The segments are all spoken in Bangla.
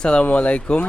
আসসালামু আলাইকুম।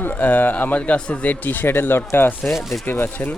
আমার কাছে যে টি শার্টের লটটা আছে, দেখতে পাচ্ছেন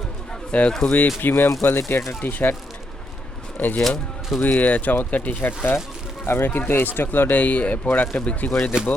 খুবই প্রিমিয়াম কোয়ালিটি একটা টি শার্ট এই যে, খুবই চমৎকার টি শার্টটা আমরা কিন্তু স্টক লটে এই প্রোডাক্টটা বিক্রি করে দেব।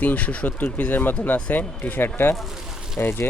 তিনশো সত্তর পিসের মতন আছে টি শার্টটা এই যে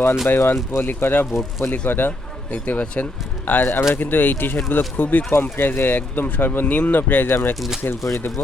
ওয়ান বাই ওয়ান পলি করা বোট পলি করা, দেখতে পাচ্ছেন। আর আমরা কিন্তু এই টি শার্টগুলো খুবই কম প্রাইসে একদম সর্বনিম্ন প্রাইসে আমরা কিন্তু সেল করে দেবো।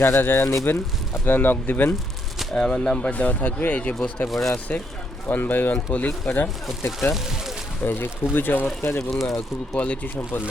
যারা যারা নেবেন, আপনারা নক দিবেন। আমার নাম্বার দেওয়া থাকবে। এই যে বস্তায় ভরা আছে। ওয়ান বাই ওয়ান পলি করা প্রত্যেকটা। এই যে খুবই চমৎকার এবং খুবই কোয়ালিটি সম্পন্ন।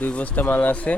দুই বস্তা মাল আছে।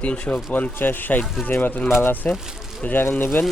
তিনশো পঞ্চাশ ষাট পিসের মতন মাল আছে। তো যারা নেবেন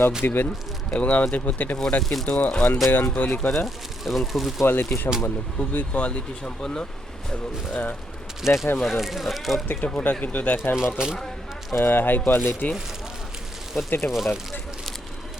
নক দিবেন। এবং আমাদের প্রত্যেকটা প্রোডাক্ট কিন্তু ওয়ান বাই ওয়ান পলি করা এবং খুবই কোয়ালিটি সম্পন্ন। খুবই কোয়ালিটি সম্পন্ন এবং দেখার মতন। প্রত্যেকটা প্রোডাক্ট কিন্তু দেখার মতন হাই কোয়ালিটি প্রত্যেকটা প্রোডাক্ট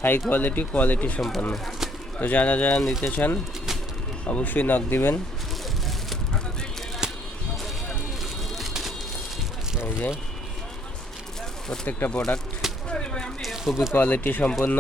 হাই কোয়ালিটি কোয়ালিটি সম্পন্ন। তো যারা যারা নিতে চান, অবশ্যই নক দিবেন। এই যে, প্রত্যেকটা প্রোডাক্ট খুবই কোয়ালিটি সম্পন্ন।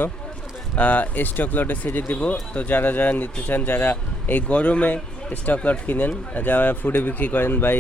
স্টক লটে সেজে দিব। তো যারা যারা নিতে চান, যারা এই গরমে স্টক লট কিনেন, যারা ফুডে বিক্রি করেন বা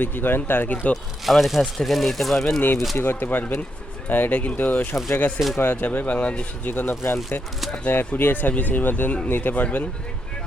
বিক্রি করেন, তারা কিন্তু আমাদের কাছ থেকে নিতে পারবেন, নিয়ে বিক্রি করতে পারবেন। এটা কিন্তু সব জায়গায় সেল করা যাবে, বাংলাদেশের যে কোনো প্রান্তে। আপনারা কুরিয়ার সার্ভিসের মধ্যে নিতে পারবেন,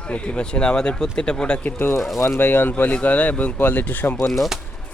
দেখতে পাচ্ছেন। আমাদের প্রত্যেকটা প্রোডাক্ট কিন্তু ওয়ান বাই ওয়ান পলি করা এবং কোয়ালিটি সম্পন্ন।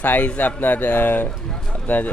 সাইজ আপনার আপনার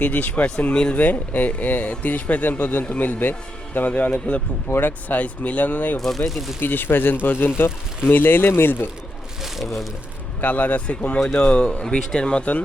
তিরিশ পার্সেন্ট মিলবে তিরিশ পার্সেন্ট পর্যন্ত মিলবে। আমাদের অনেকগুলো প্রোডাক্ট সাইজ মিলানো নেই ওভাবে, কিন্তু তিরিশ পার্সেন্ট পর্যন্ত মিলাইলে মিলবে। এভাবে। কালার আছে কম হইলেও বিশটার মতন।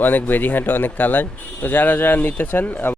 অনেক ভেরিয়েন্ট অনেক কালার তো যারা যারা নিতে চান